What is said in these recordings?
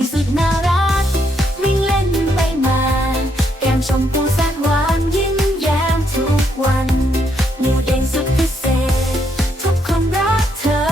งสุดน่ารัก วิ่งเล่นไปมา แก้มชมพูแสนหวานยิ้มแย้มทุกวันหมูเด้งสุดพิเศษ ทุกคนรักเธอ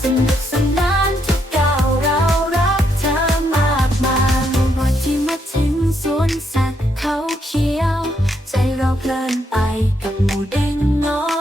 สนุกสนานทุกก้าวเรารักเธอมากมายบ่อยที่มาถึงสวนสัตว์เขาเขียว ใจเราเพลินไปกับหมูเด้งน้อ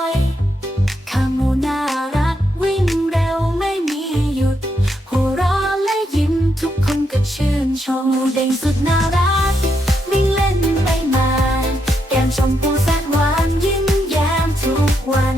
ชื่นชมเด้งสุดน่ารักวิ่งเล่นไปมา แก้มชมพูแสนหวานยิ้มแย้มทุกวัน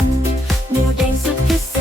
หนูเด้งสุดพิเศ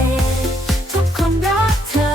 ษ ทุกคนรักเธอ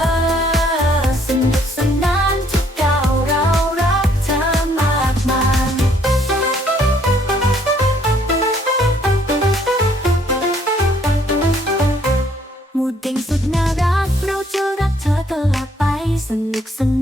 สนุกสนานทุกก้าวเรารักเธอมากมายหมูเด้งสุดน่ารักเราจะรักเธอตลอดไปสนุกสนาน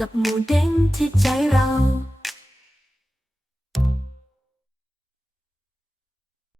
กับหมูเด้งที่ใจเรา